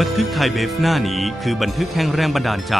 บันทึกไทยเบฟหน้านี้คือบันทึกแห่งแรงบันดาลใจ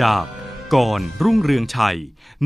จากก่อนรุ่งเรืองชัย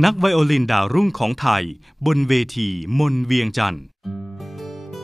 นักไวโอลินดาวรุ่งของไทย บนเวทีมนเวียงจันทร์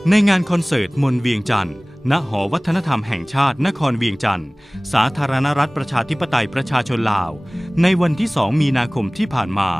ในงานคอนเสิร์ตมนเวียงจันทร์ณหอวัฒนธรรมแห่งชาตินครเวียงจันทร์สาธารณรัฐประชาธิปไตยประชาชนลาว ในวันที่ 2 มีนาคมที่ผ่านมา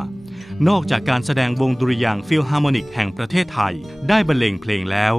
นอกจากการแสดงวงดุริยางฟิลฮาร์โมนิกแห่งประเทศไทย ได้บรรเลงเพลงแล้ว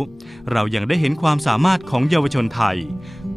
เรายังได้เห็นความสามารถของเยาวชนไทย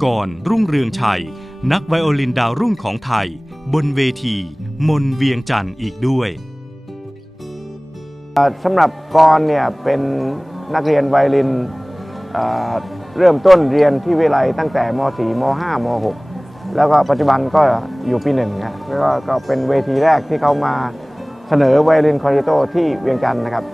ก่อนรุ่งเรืองชัย นักไวโอลินดาวรุ่งของไทย บนเวที มนเวียงจันทร์อีกด้วยสำหรับกรเนี่ยเป็นนักเรียนไวโอลินเริ่มต้นเรียนที่วิทยาลัยตั้งแต่ม .4 ม .5 ม .6 แล้วก็ปัจจุบันก็อยู่ปีหนึ่งนะแล้วก็เป็นเวทีแรกที่เขามาเสนอไวโอลินคอนแรโตที่เวียงจันทร์นะครับ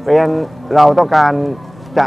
เพราะฉะนั้นเราต้องการจะ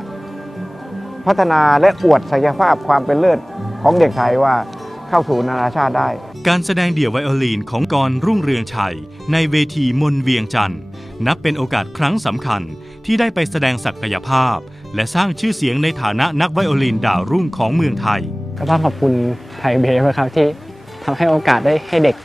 พัฒนาและอวดศักยภาพความเป็นเลิศของเด็กไทยว่าเข้าสู่นานาชาติได้ การแสดงเดี่ยวไวโอลินของกรรุ่งเรืองชัย ในเวทีมนเวียงจันทร์นับเป็นโอกาสครั้งสำคัญที่ได้ไปแสดงศักยภาพ และสร้างชื่อเสียงในฐานะนักไวโอลินดาวรุ่งของเมืองไทย ก็ต้องขอบคุณไทยเบฟครับที่ทำให้โอกาสได้ให้เด็ก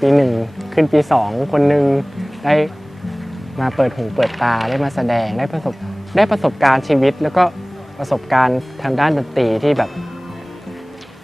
ปีหนึ่งขึ้นปีสองคนหนึ่งได้มาเปิดหูเปิดตาได้มาแสดงได้ประสบได้ประสบการณ์ชีวิต แล้วก็ ประสบการณ์ทางด้านดนตรีที่แบบ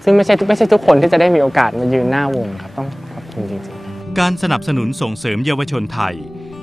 ซึ่งไม่ใช่ไม่ใช่ทุกคนที่จะได้มีโอกาสมายืนหน้าวงครับ ต้องขอบคุณจริงๆ การสนับสนุนส่งเสริมเยาวชนไทย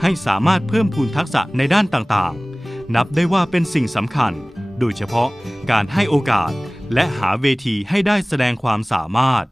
ให้สามารถเพิ่มพูนทักษะในด้านต่างๆ นับได้ว่าเป็นสิ่งสำคัญ โดยเฉพาะการให้โอกาส และหาเวทีให้ได้แสดงความสามารถ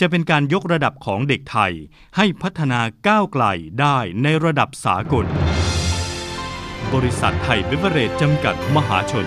จะเป็นการยกระดับของเด็กไทย ให้พัฒนาก้าวไกลได้ในระดับสากล บริษัทไทยเบเวอเรจจำกัดมหาชน